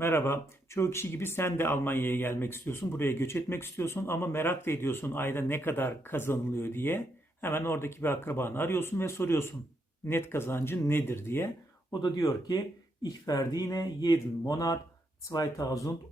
Merhaba. Çoğu kişi gibi sen de Almanya'ya gelmek istiyorsun. Buraya göç etmek istiyorsun ama merak da ediyorsun ayda ne kadar kazanılıyor diye. Hemen oradaki bir akrabanı arıyorsun ve soruyorsun. Net kazancın nedir diye. O da diyor ki ich verdiene jeden Monat 2000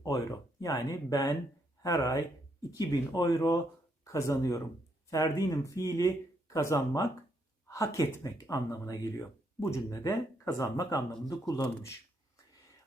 Euro. Yani ben her ay 2000 euro kazanıyorum. Verdiğinin fiili kazanmak, hak etmek anlamına geliyor. Bu cümlede kazanmak anlamında kullanılmış.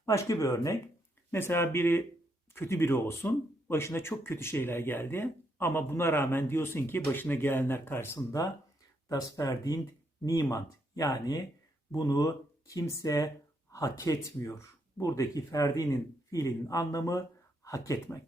Başka bir örnek. Mesela biri kötü biri olsun. Başına çok kötü şeyler geldi. Ama buna rağmen diyorsun ki başına gelenler karşısında das verdient niemand. Yani bunu kimse hak etmiyor. Buradaki ferdinin fiilinin anlamı hak etmek.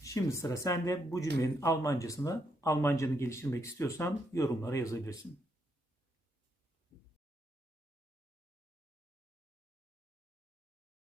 Şimdi sıra sende bu cümlenin Almancasını, Almancanı geliştirmek istiyorsan yorumlara yazabilirsin.